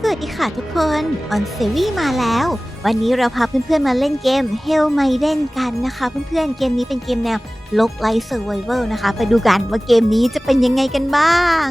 สวัสดีค่ะทุกคน ออนเซวี่มาแล้ว วันนี้เราพาเพื่อนๆมาเล่นเกม Hell m a i d e n กันนะคะ เพื่อนๆ เกมนี้เป็นเกมแนวลกไลท์เซอร์ไวเวนะคะ ไปดูกันว่าเกมนี้จะเป็นยังไงกันบ้าง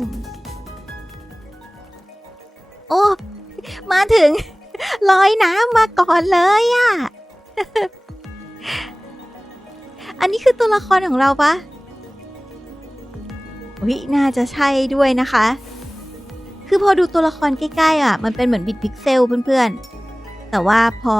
โอ้ มาถึงลอยน้ำมาก่อนเลยอะอันนี้คือตัวละครของเราปะวิน่าจะใช่ด้วยนะคะ คือพอดูตัวละครใกล้ๆอะ มันเป็นเหมือนบิดพิกเซลเพื่อนๆ แต่ว่าพอ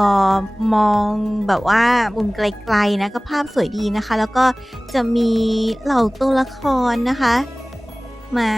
มองแบบว่ามุมไกลๆนะก็ภาพสวยดีนะคะ แล้วก็จะมีเหล่าตัวละครนะคะ มา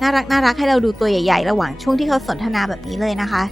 น่ารักน่ารักให้เราดูตัวใหญ่ๆ ระหว่างช่วงที่เขาสนทนาแบบนี้เลยนะคะ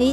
นี่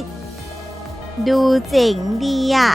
ดูเจ๋งดีอะ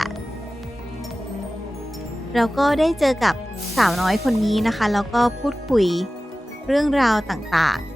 เราก็ได้เจอกับสาวน้อยคนนี้นะคะ แล้วก็พูดคุยเรื่องราวต่างๆ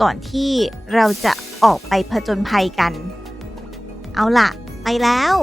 ก่อนที่เราจะออกไปผจญภัยกัน เอาล่ะ ไปแล้ว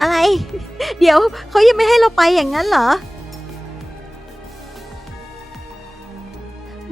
อะไร เดี๋ยวเขายังไม่ให้เราไปอย่างนั้นเหรอ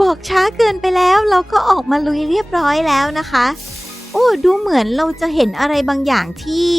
บอกช้าเกินไปแล้วเราก็ออกมาลุยเรียบร้อยแล้วนะคะ โอ้ดูเหมือนเราจะเห็นอะไรบางอย่างที่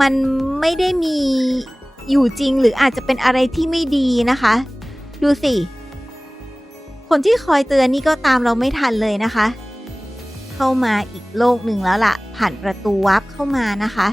มันไม่ได้มีอยู่จริงหรืออาจจะเป็นอะไรที่ไม่ดีนะคะ ดูสิ คนที่คอยเตือนนี่ก็ตามเราไม่ทันเลยนะคะ เข้ามาอีกโลกหนึ่งแล้วล่ะ ผ่านประตูวับเข้ามานะคะ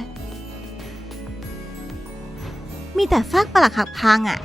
มีแต่ซากปลักหักพังอะ่ะ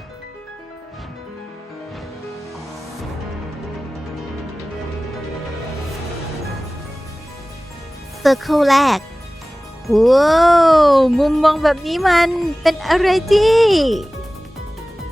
เซอร์เคิลแรกว้าวมุมมองแบบนี้มันเป็นอะไรที่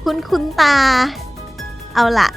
คุณคุณตา เอาล่ะ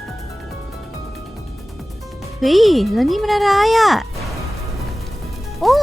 เฮ้ยแล้วนี่มันอะไรอะ่ะโอ้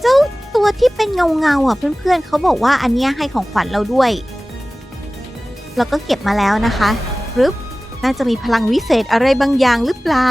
เจ้าตัวที่เป็นเงาเงาๆอะเพื่อนๆเขาบอกว่าอันเนี้ยให้ของขวัญเราด้วย เราก็เก็บมาแล้วนะคะรึบน่าจะมีพลังวิเศษอะไรบางอย่างหรือเปล่า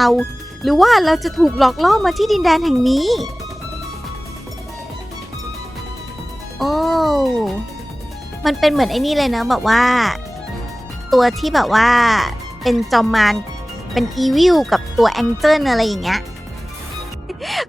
หรือว่าเราจะถูกหลอกล่อมาที่ดินแดนแห่งนี้ โอ้ มันเป็นเหมือนไอ้นี่เลยนะแบบว่า ตัวที่แบบว่าเป็นจอมมารเป็นอีวิลกับตัวแองเจิลอะไรอย่างเงี้ย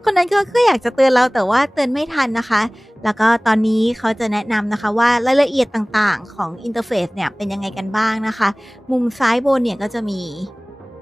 คนนั้นก็ก็อยากจะเตือนเราแต่ว่าเตือนไม่ทันนะคะ แล้วก็ตอนนี้เขาจะแนะนำนะคะว่ารายละเอียดต่างๆ ของอินเทอร์เฟซเนี่ยเป็นยังไงกันบ้างนะคะ มุมซ้ายบนเนี่ยก็จะมี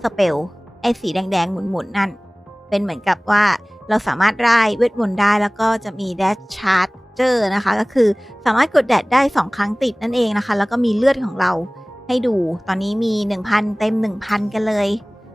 สเปลไอ้สีแดงๆหมุนๆนั่น เป็นเหมือนกับว่าเราสามารถร่ายเวทมนต์ได้แล้วก็จะมีแดชชาร์จ เจอร์นะคะ ก็คือสามารถกดแดดได้ 2 ครั้งติดนั่นเองนะคะ แล้วก็มีเลือดของเราให้ดู ตอนนี้มี 1,000 เต็ม 1,000 กันเลย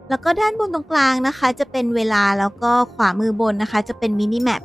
แล้วก็ด้านบนตรงกลางนะคะ จะเป็นเวลาแล้วก็ขวามือบนนะคะ จะเป็นมินิแมป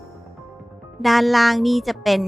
ด้านล่างนี่จะเป็น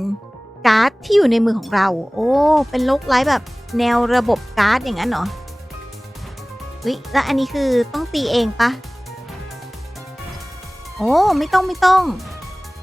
การ์ดที่อยู่ในมือของเรา โอ้ เป็นโลกไลท์แบบแนวระบบการ์ดอย่างนั้นเหรอวิแล้วอันนี้คือต้องตีเองปะโอ้ ไม่ต้องไม่ต้อง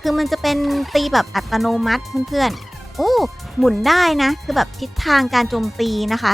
คือมันจะเป็นตีแบบอัตโนมัติเพื่อนๆโอ้หมุนได้นะ คือแบบทิศทางการโจมตีนะคะ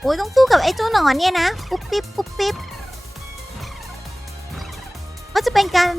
โอ้ยต้องสู้กับไอ้เจ้าหนอนเนี่ยนะปุ๊บปิ๊บปุ๊บปิ๊บก็จะเป็นการ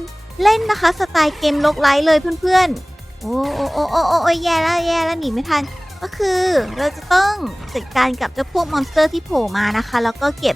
เล่นนะคะ สไตล์เกมโลกไลท์เลยเพื่อนๆ โอ้โอ้โอ้โอ้โอ้แย่แล้วแย่แล้วหนีไม่ทัน ก็คือเราจะต้องจัดการกับเจ้าพวกมอนสเตอร์ที่โผล่มานะคะ แล้วก็เก็บ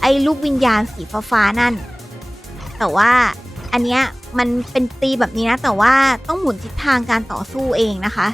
ไอ้ลูกวิญญาณสีฟ้าๆนั่น แต่ว่า อันเนี้ยมันเป็นตีแบบนี้นะ แต่ว่าต้องหมุนทิศทางการต่อสู้เองนะคะ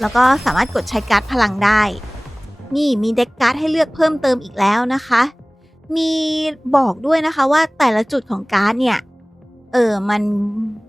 แล้วก็สามารถกดใช้การ์ดพลังได้ นี่มีเด็กการ์ดให้เลือกเพิ่มเติมอีกแล้วนะคะ มีบอกด้วยนะคะว่าแต่ละจุดของการ์ดเนี่ยเออ มัน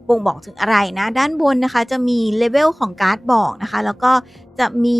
บ่งบอกถึงอะไรนะ ด้านบนนะคะ จะมีเลเวลของการ์ดบอกนะคะ แล้วก็จะมี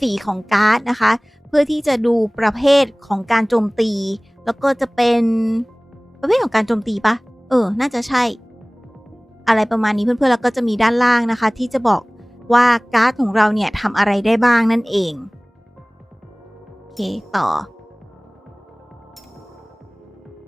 สีของการ์ดนะคะ เพื่อที่จะดูประเภทของการโจมตี แล้วก็จะเป็น ประเภทของการโจมตีปะเออ น่าจะใช่ อะไรประมาณนี้เพื่อนๆแล้วก็จะมีด้านล่างนะคะ ที่จะบอกว่าการ์ดของเราเนี่ยทำอะไรได้บ้างนั่นเองโอเคต่อ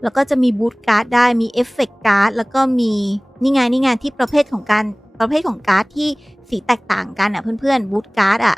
แล้วก็จะมีบูทการ์ดได้มีเอฟเฟกต์การ์ดแล้วก็มีนี่ไงนี่ไงที่ประเภทของการประเภทของการ์ดที่สีแตกต่างกันอะเพื่อนๆบูทการ์ดอะ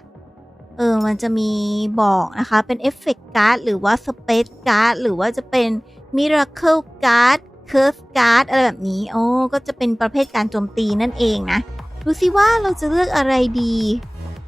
เออ มันจะมีบอกนะคะ เป็นเอฟเฟกต์การ์ดหรือว่าสเปซการ์ดหรือว่าจะเป็น มิราเคิลการ์ดเคิร์ฟการ์ดอะไรแบบนี้ โอ้ ก็จะเป็นประเภทการโจมตีนั่นเองนะ ดูสิว่าเราจะเลือกอะไรดี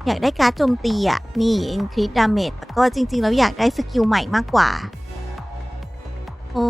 อยากได้การ์ดโจมตีอะ นี่ increase damage แต่ก็จริงๆ แล้วอยากได้สกิลใหม่มากกว่า โอ้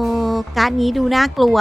การ์ดนี้ดูน่ากลัว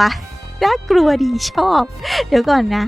น่ากลัวดีชอบ เดี๋ยวก่อนนะ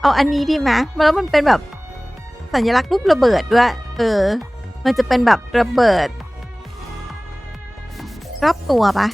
เอาอันนี้ดีไหมแล้วมันเป็นแบบสัญลักษณ์รูประเบิดด้วย เออ มันจะเป็นแบบระเบิด รอบตัวปะ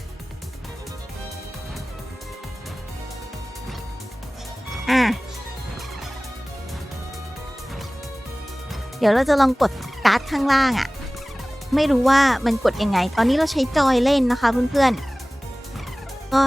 อะ เดี๋ยวเราจะลองกดการ์ดข้างล่างอะ่ะ ไม่รู้ว่ามันกดยังไง ตอนนี้เราใช้จอยเล่นนะคะเพื่อนๆ ก็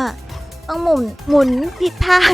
ต้องหมุนหมุนผิดทาง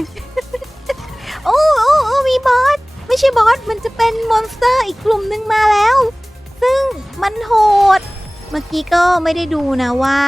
โอ้โอ้โอ้มีบอส ไม่ใช่บอส มันจะเป็นมอนสเตอร์อีกกลุ่มหนึ่งมาแล้ว ซึ่งมันโหด เมื่อกี้ก็ไม่ได้ดูนะว่า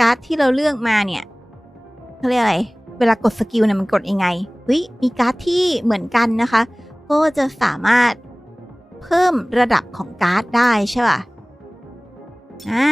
การ์ดที่เราเลือกมาเนี่ยเขาเรียกอะไร เวลากดสกิลเนี่ยมันกดยังไงเฮ้ยมีการ์ดที่เหมือนกันนะคะ ก็จะสามารถเพิ่มระดับของการ์ดได้ใช่ป่ะอ่า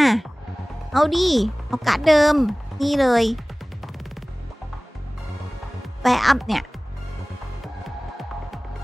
เอาดิเอาการ์ดเดิม นี่เลยแปรอัพเนี่ย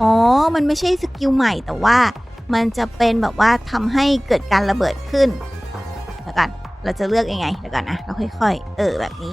อ๋อ มันไม่ใช่สกิลใหม่แต่ว่า มันจะเป็นแบบว่าทำให้เกิดการระเบิดขึ้นแล้วกันเราจะเลือกยังไงเดี๋ยวก่อนนะเราค่อยๆ เออแบบนี้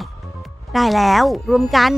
ได้แล้วรวมกัน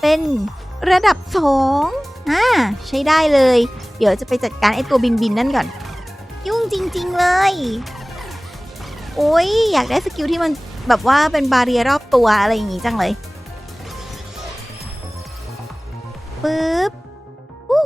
เป็นระดับสองอ่าใช้ได้เลย เดี๋ยวจะไปจัดการไอ้ตัวบินบินนั่นก่อน ยุ่งจริง ๆ เลย โอ้ยอยากได้สกิลที่มันแบบว่าเป็นบาเรียรอบตัวอะไรอย่างงี้จังเลยปึ๊บอู้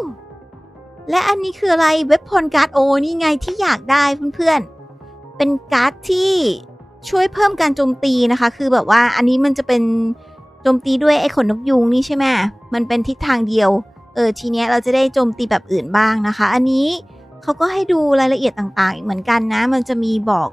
และอันนี้คืออะไรเว็บพลการ์ดโอนี่ไงที่อยากได้เพื่อนๆ เป็นการ์ดที่ช่วยเพิ่มการโจมตีนะคะ คือแบบว่าอันนี้มันจะเป็นโจมตีด้วยไอ้ขนนกยูงนี่ใช่ไหมมันเป็นทิศทางเดียว เออทีเนี้ยเราจะได้โจมตีแบบอื่นบ้างนะคะ อันนี้เขาก็ให้ดูรายละเอียดต่างๆ เหมือนกันนะ มันจะมีบอก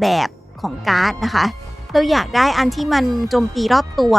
แบบของการ์ดนะคะ เราอยากได้อันที่มันโจมตีรอบตัว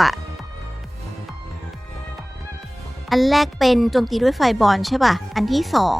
อันแรกเป็นโจมตีด้วยไฟบอลใช่ป่ะ อันที่สอง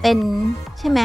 เป็นใช่ไหม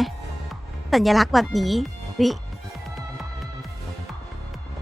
สัญลักษณ์แบบนี้เฮ้ย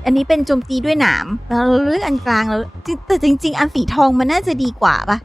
อันนี้เป็นโจมตีด้วยหนามแล้วเราเลือกอันกลางแล้วแต่จริง ๆ อันสีทองมันน่าจะดีกว่าปะ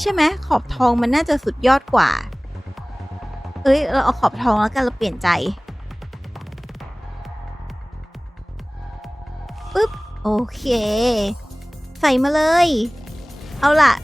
ใช่ไหมขอบทองมันน่าจะสุดยอดกว่า เอ้ยเราเอาขอบทองแล้วกันเราเปลี่ยนใจปึ๊บโอเค ใส่มาเลย เอาล่ะ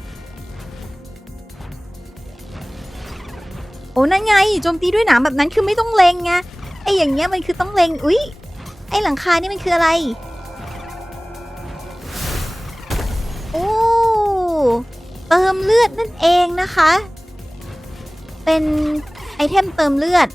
โอ้นั่นไงโจมตีด้วยหนามแบบนั้นคือไม่ต้องเลงไงไออย่างเงี้ยมันคือต้องเลงอุ๊ยไอหลังคานี่มันคืออะไรโอ้เติมเลือดนั่นเองนะคะ เป็นไอเทมเติมเลือด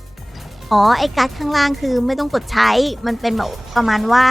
อ๋อไอการ์ดข้างล่างคือไม่ต้องกดใช้ มันเป็นแบบประมาณว่า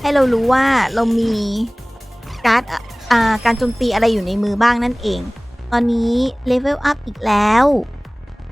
ให้เรารู้ว่าเรามีการ์ดอะ การโจมตีอะไรอยู่ในมือบ้างนั่นเอง ตอนนี้เลเวลอัพอีกแล้ว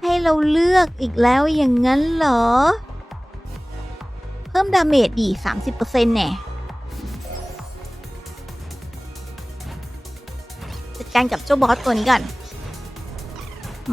ให้เราเลือกอีกแล้วอย่างนั้นเหรอ เพิ่มดาเมจดี 30%แน่จัดการกับเจ้าบอสตัวนี้ก่อน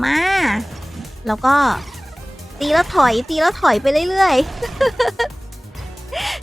มา แล้วก็ตีแล้วถอยตีแล้วถอยไปเรื่อยๆ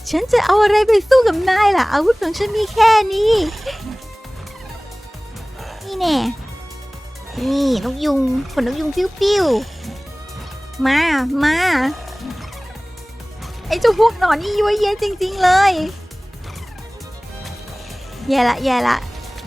ฉันจะเอาอะไรไปสู้กับนายล่ะ อาวุธของฉันมีแค่นี้ แน่ นี่นกยุงขนนกยุงปิ้วๆมา มา ไอ้เจ้าพวกหนอนนี่ยั่วเย้ยจริง ๆ เลยแย่ละแย่ละ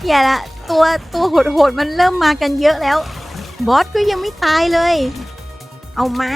แย่ละ ตัวตัวโหดๆมันเริ่มมากันเยอะแล้ว บอสก็ยังไม่ตายเลย เอามา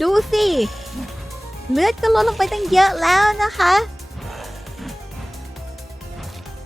ดูสิ เลือดก็ลดลงไปตั้งเยอะแล้วนะคะ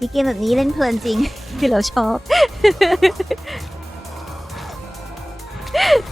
มีเกมแบบนี้เล่นเพลินจริง คือเราชอบ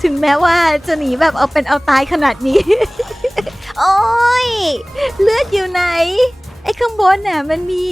ถึงแม้ว่าจะหนีแบบเอาเป็นเอาตายขนาดนี้ โอ้ย เลือดอยู่ไหน ไอ้ข้างบนน่ะ มันมี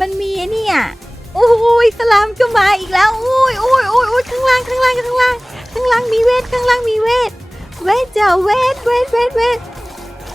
มันมีเนี่ยโอ้ยสลามก็มาอีกแล้วโอ้ยโอ้ยโอ้ยโอ้ยข้างล่างข้างล่างข้างล่าง ข้างล่างมีเวทข้างล่างมีเวทเวทจ้ะเวทเวทเวทเวท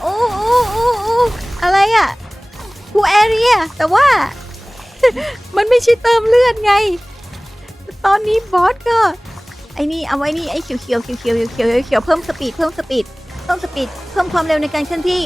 โอ้โอ้โอ้โอ้อะไรอะ กูแอเรีย แต่ว่า มันไม่ใช่เติมเลือดไง ตอนนี้บอสก็ ไอ้นี่เอาไว้นี่ไอ้เขียวเขียวเขียวเขียวเขียวเขียวเพิ่มสปีดเพิ่มสปีดเพิ่มสปีดเพิ่มความเร็วในการเคลื่อนที่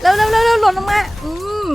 เร็วเร็วเร็วเร็วหล่นลงมา อืม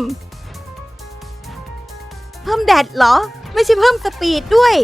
เพิ่มแดดเหรอ ไม่ใช่เพิ่มสปีดด้วย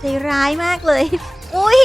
ใจร้ายมากเลย อุ้ย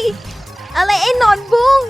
อะไรไอ้นอนบุ้ง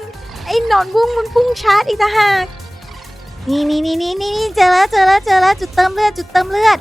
ไอ้นอนบุ้งมันพุ่งชาร์จอีกต่างหาก นี่นี่นี่นี่นี่นี่เจอแล้วเจอแล้วเจอแล้วจุดเติมเลือดจุดเติมเลือด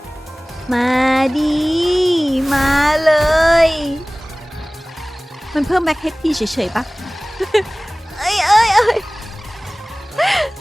มาดี มาเลย มันเพิ่มแบ็คเฮดพีเฉยๆปะเอ้ยเอ้ยเอ้ย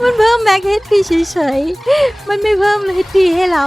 มันเพิ่มแบ็คเฮดพีเฉยๆ มันไม่เพิ่มเฮดพีให้เรา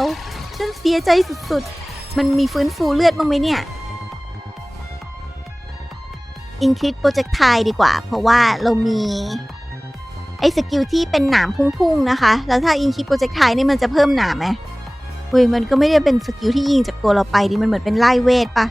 ฉันเสียใจสุดๆ มันมีฟื้นฟูเลือดบ้างไหมเนี่ยอินคลิดโปรเจกต์ไทดีกว่า เพราะว่าเรามี ไอ้สกิลที่เป็นหนามพุ่งๆนะคะ แล้วถ้าอินคิดโปรเจกต์ไทนี่มันจะเพิ่มหนามไหมเฮ้ยมันก็ไม่ได้เป็นสกิลที่ยิงจากตัวเราไปดิมันเหมือนเป็นไล่เวทปะ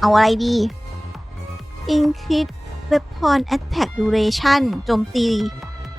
เอาอะไรดี Increase Weapon Attack Duration โจมตี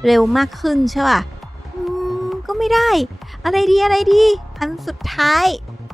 เร็วมากขึ้นใช่ป่ะอืมก็ไม่ได้ อะไรดีอะไรดี อันสุดท้าย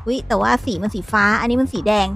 วิแต่ว่าสีมันสีฟ้า อันนี้มันสีแดง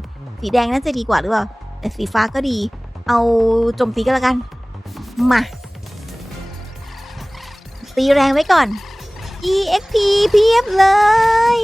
สีแดงน่าจะดีกว่าหรือเปล่าแต่สีฟ้าก็ดี เอาโจมตีก็แล้วกัน มาตีแรงไว้ก่อน EXP เพียบเลย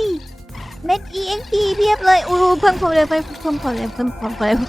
เม็ด EXP เพียบเลย อู้เพิ่มความเร็วเพิ่มความเร็วเพิ่มความเร็ว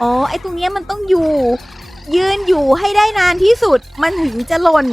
อ๋อ ไอตรงเนี้ยมันต้องอยู่ ยืนอยู่ให้ได้นานที่สุด มันถึงจะหล่น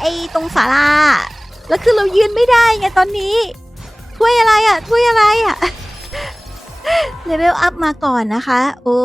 ไอตรงศาลา แล้วคือเรายืนไม่ได้ไงตอนนี้ ถ้วยอะไรอะถ้วยอะไรอะเลเวลอัพมาก่อนนะคะ โอ้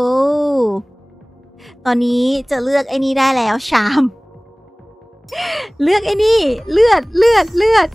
ตอนนี้จะเลือกไอ้นี่ได้แล้วชาม เลือกไอ้นี่เลือดเลือดเลือด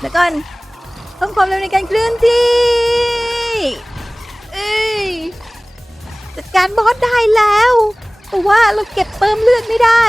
แล้วก่อนเพิ่มความเร็วในการเคลื่อนที่เอ้ยจัดการบอสได้แล้ว แต่ว่าเราเก็บเติมเลือดไม่ได้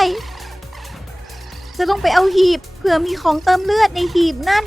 จะต้องไปเอาหีบเผื่อมีของเติมเลือดในหีบนั่น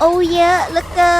โอ้เยอะเหลือเกิ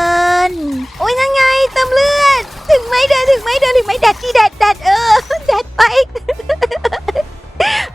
น โอ้ยนั่นไงเติมเลือด ถึงไหมเดดถึงไหมเดดถึงไหมแดดที่แดดแดดเออแดดไป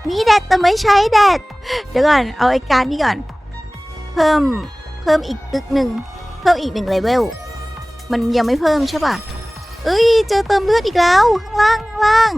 มีแดดแต่ไม่ใช้แดด เดี๋ยวก่อนเอาไอ้การนี่ก่อน เพิ่มเพิ่มอีกตึกหนึ่งเพิ่มอีกหนึ่งเลเวล มันยังไม่เพิ่มใช่ป่ะ เอ้ยเจอเติมเลือดอีกแล้วข้างล่างข้างล่าง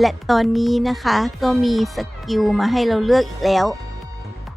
และตอนนี้นะคะก็มีสกิลมาให้เราเลือกอีกแล้ว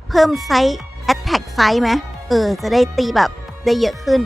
เพิ่มไซส์ attack ไซส์ไหม ออ จะได้ตีแบบได้เยอะขึ้น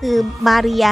คือบาเรีย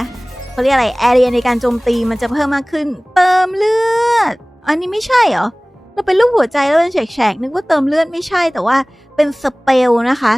เขาเรียกอะไรแอเรียในการโจมตีมันจะเพิ่มมากขึ้น เติมเลือด อันนี้ไม่ใช่เหรอเราเป็นรูปหัวใจแล้วเป็นแฉกๆนึกว่าเติมเลือดไม่ใช่แต่ว่าเป็นสเปลนะคะ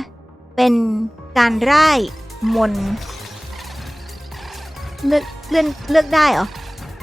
เป็นการร่ายมนเลือกเลือกเลือกได้เหรอ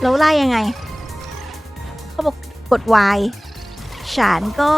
แล้วไล่ยังไง เขาบอกกด Y ฉานก็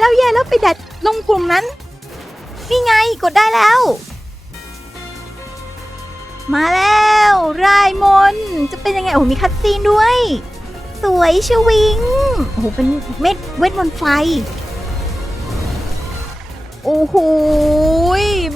แล้วแย่แล้วไปแดดลงกลุ่มนั้น นี่ไงกดได้แล้ว มาแล้วรายมนจะเป็นยังไง โอ้โหมีคัดซีนด้วย สวยชวิง โอ้โห เป็นเม็ดเวทมนต์ไฟ โอ้โห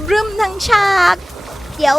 บึ้มทั้งฉาก เดี๋ยว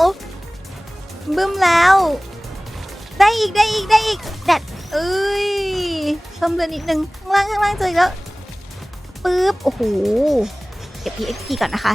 บึ้มแล้ว ได้อีกได้อีกได้อีกแดดเอ้ยเพิ่มเลือนิดนึงข้างล่างข้างล่างเจออีกแล้ว ปึ๊บ โอ้โห เก็บ EXP ก่อนนะคะ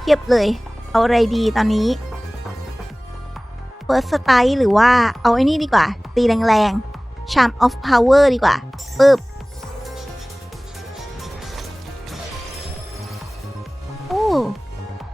เทียบเลย เอาอะไรดีตอนนี้ First Strike หรือว่าเอาไอ้นี่ดีกว่า ตีแรงๆ Charm of Power ดีกว่าปึ๊บโอ้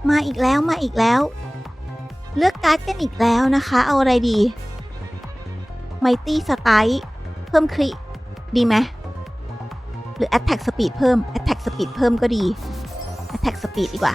มาอีกแล้วมาอีกแล้ว เลือกการ์ดกันอีกแล้วนะคะ เอาอะไรดี Mighty Strike เพิ่มคริดีไหม หรือ Attack Speed เพิ่ม Attack Speed เพิ่มก็ดี Attack Speed ดีกว่า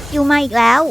สกิลมาอีกแล้ว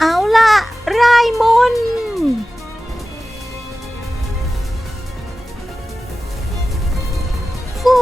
เอาล่ะรายมนฟู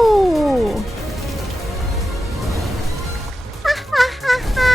ฮ่าฮ่าฮ่าฮ่า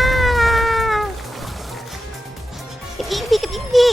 กับอิงพีกับอิงพี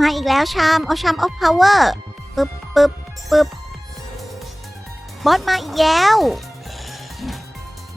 มาอีกแล้วชาม เอาชามออฟพาวเวอร์ บอสมาอีกแล้ว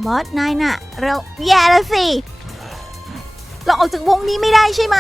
บอสนายน่ะ เราแย่แล้วสิ เราออกจากวงนี้ไม่ได้ใช่ไหม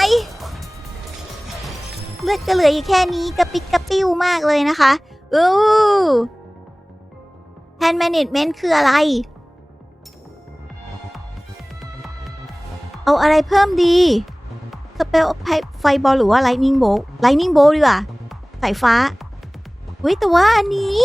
เลือดก็เหลืออยู่แค่นี้กระปิดกระปิ้วมากเลยนะคะอู้แ a น management คืออะไร เอาอะไรเพิ่มดีสเปลไฟบอลหรือว่าไลนิ่งโบไลนิ่งโบดีกว่าสายฟ้าเฮ้ยแต่ว่าอันนี้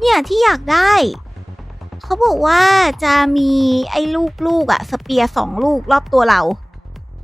เนี่ยที่อยากได้ เขาบอกว่าจะมีไอ้ลูกๆอะสเปียร์สองลูกรอบตัวเรา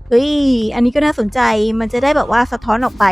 เฮ้ย อันนี้ก็น่าสนใจมันจะได้แบบว่าสะท้อนออกไป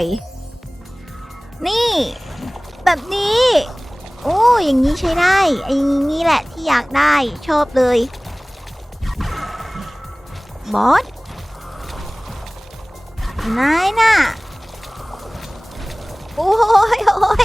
นี่ แบบนี้ โอ้อย่างนี้ใช้ได้ไอ้นี่แหละที่อยากได้ชอบเลยบอสนายน่ะ โอ้ยโอ้ย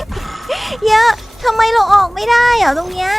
เยอะ ทำไมเราออกไม่ได้เหรอตรงเนี้ย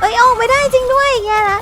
เอ้ยออกไม่ได้จริงด้วยแย่ละ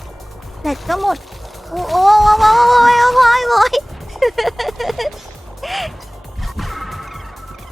แบตก็หมด โอ้โอ้โอ้โอ้โอ้ยโอ้ยโอ้ย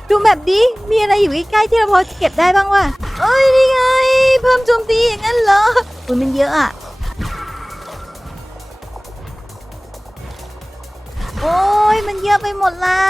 ดูแบบดีมีอะไรอยู่ใกล้ๆที่เราพอจะเก็บได้บ้างวะเอ้ยนี่ไง เพิ่มโจมตีอย่างนั้นเหรออุ้ยมันเยอะอะโอ้ยมันเยอะไปหมดแล้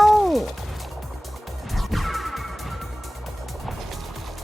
ว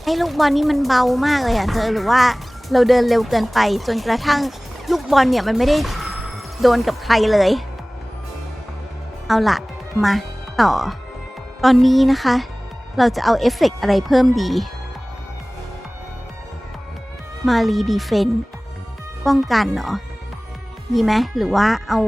ไอ้ลูกบอลนี่มันเบามากเลยอะเธอหรือว่าเราเดินเร็วเกินไป จนกระทั่งลูกบอลเนี่ยมันไม่ได้โดนกับใครเลย เอาละมาต่อ ตอนนี้นะคะ เราจะเอาเอฟเฟกอะไรเพิ่มดี มารีดีเฟนป้องกันเนาะดีไหมหรือว่าเอา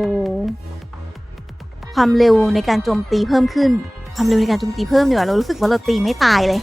ความเร็วในการโจมตีเพิ่มขึ้น ความเร็วในการโจมตีเพิ่มดีกว่าเรารู้สึกว่าเราตีไม่ตายเลย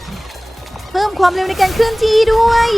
เพิ่มความเร็วในการเคลื่อนที่ด้วย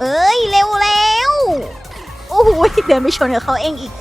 เอ้ย เร็วแล้ว โอ้โหเดินไปชนกับเขาเองอีก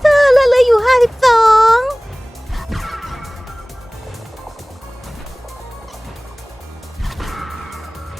เธอเลยเลยอยู่ 52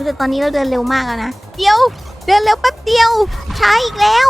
แต่ตอนนี้เราเดินเร็วมากแล้วนะ เดี๋ยว เดินเร็วแป๊บเดียว ช้าอีกแล้ว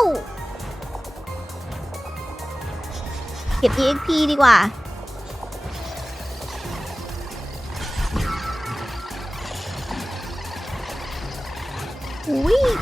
เก็บ EXP ดีกว่า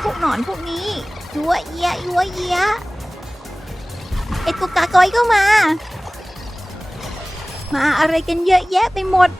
พวกหนอนพวกนี้ยัวเยียยัวเยียไอตัวกากอยก็มา มาอะไรกันเยอะแยะไปหมด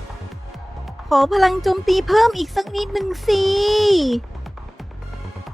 ขอพลังโจมตีเพิ่มอีกสักนิดหนึ่งสิ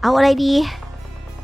เอาอะไรดี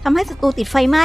ทำให้ศัตรูติดไฟไหม้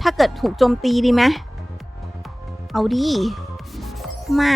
ถ้าเกิดถูกโจมตีดีไหมเอาดี มา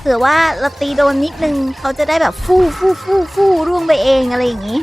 เผื่อว่าเราตีโดนนิดนึงเขาจะได้แบบฟู่ฟู่ฟู่ฟู่ร่วงไปเองอะไรอย่างนี้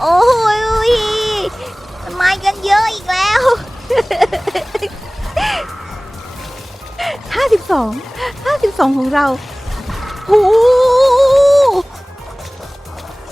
โอ้ยอุ๊ยมันมากันเยอะอีกแล้วห้าสิบสองห้าสิบสองของเราโอ้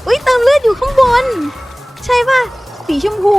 อุ้ยเติมเลือดอยู่ข้างบน ใช่ป่ะ สีชมพู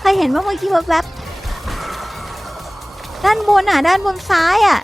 ใครเห็นว่าเมื่อกี้แวบด้านบนอะ ด้านบนซ้ายอะ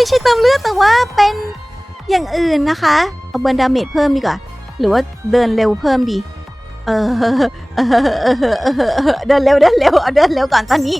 ไม่ใช่เติมเลือดแต่ว่าเป็นอย่างอื่นนะคะ เอาเบิร์นดาเมจเพิ่มดีกว่า หรือว่าเดินเร็วเพิ่มดี เออเอเดินเร็วเดินเร็วเอาเดินเร็วก่อนตอนนี้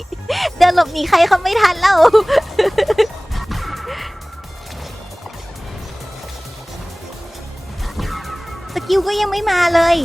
เดินหลบหนีใครเขาไม่ทันแล้วสกิลก็ยังไม่มาเลย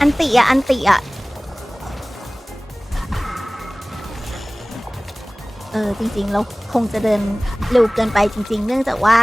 อันติอะอันติอะ ออจริงๆเราคงจะเดินเร็วเกินไปจริง ๆ เนื่องจากว่า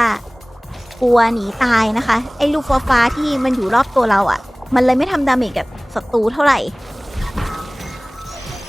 กลัวหนีตายนะคะไอ้ลูกฟ้าฟ้าที่มันอยู่รอบตัวเราอะ มันเลยไม่ทำดาเมจกับศัตรูเท่าไหร่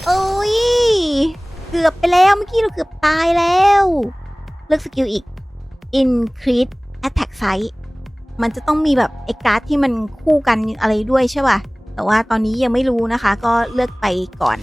โอ้ยเกือบไปแล้วเมื่อกี้เราเกือบตายแล้วเลือกสกิลอีก increase attack size มันจะต้องมีแบบไอ้การ์ดที่มันคู่กันอะไรด้วยใช่ป่ะแต่ว่าตอนนี้ยังไม่รู้นะคะ ก็เลือกไปก่อน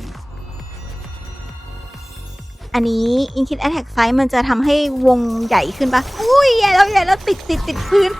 อันนี้ increase attack size มันจะทำให้วงใหญ่ขึ้นปะอุ้ยใหญ่แล้วใหญ่แล้วติดติดติดพื้น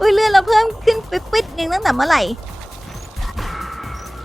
อุ้ยเลื่อนเราเพิ่มขึ้นไปปิดนึ่งตั้งแต่เมื่อไหร่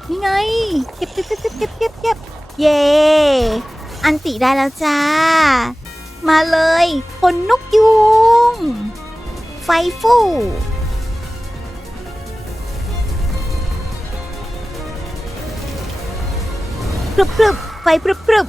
นี่ไง เก็บเก็บเก็บเก็บเก็บเก็บเก็บเย่อันติได้แล้วจ้า มาเลยคนนกยุง ไฟฟู่พรึบพรึบไฟพรึบพรึบ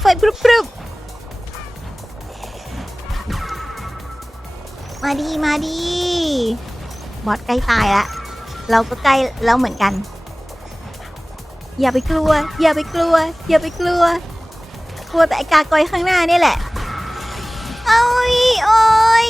ไฟพรึบพรึบมาดีมาดี บอสใกล้ตายแล้วเราก็ใกล้แล้วเหมือนกัน อย่าไปกลัว อย่าไปกลัว อย่าไปกลัว กลัวแต่ไอ้กากอยข้างหน้านี่แหละเอโอ้ยโอ้ย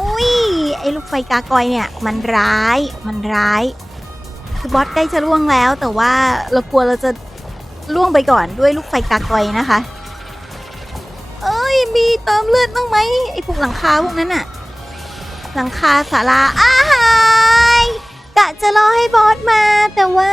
อุ้ยไอ้ลูกไฟกากอยเนี่ย มันร้าย มันร้าย คือบอสใกล้จะล่วงแล้ว แต่ว่าเรากลัวเราจะล่วงไปก่อนด้วยลูกไฟกากอยนะคะ เอ้ยมีเติมเลือดบ้างไหมไอพวกหลังคาพวกนั้นอะหลังคาศาลาอ้ายกะจะรอให้บอสมา แต่ว่า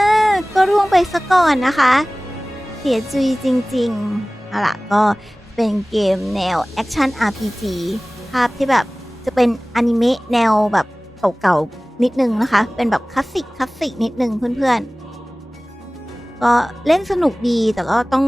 ก็ร่วงไปซะก่อนนะคะ เสียจุยจริงๆเอาล่ะก็เป็นเกมแนวแอคชั่น RPG ภาพที่แบบจะเป็นอนิเมะแนวแบบเก่าๆ นิดนึงนะคะ เป็นแบบคลาสสิกคลาสสิกนิดนึงเพื่อนๆ ก็เล่นสนุกดีแต่ก็ต้อง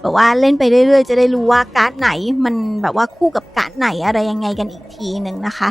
แบบว่าเล่นไปเรื่อยๆ จะได้รู้ว่าการ์ดไหน มันแบบว่าคู่กับการ์ดไหนอะไรยังไงกันอีกทีหนึ่งนะคะ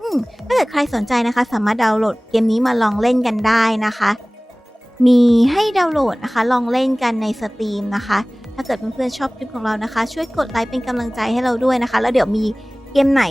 อืถ้าเกิดใครสนใจนะคะ สามารถดาวน์โหลดเกมนี้มาลองเล่นกันได้นะคะ มีให้ดาวน์โหลดนะคะ ลองเล่นกันในสตรีมนะคะ ถ้าเกิดเพื่อนๆชอบคลิปของเรานะคะ ช่วยกดไลค์เป็นกำลังใจให้เราด้วยนะคะ แล้วเดี๋ยวมีเกมไหน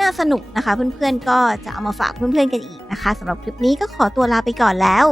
น่าสนุกนะคะเพื่อนๆก็จะเอามาฝากเพื่อนๆกันอีกนะคะสำหรับคลิปนี้ก็ขอตัวลาไปก่อนแล้ว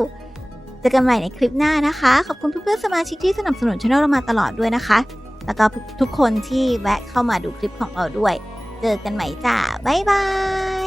เจอกันใหม่ในคลิปหน้านะคะ ขอบคุณเพื่อนๆสมาชิกที่สนับสนุนช่องเรามาตลอดด้วยนะคะ แล้วก็ทุกคนที่แวะเข้ามาดูคลิปของเราด้วย เจอกันใหม่จ้าบ๊ายบา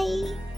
ย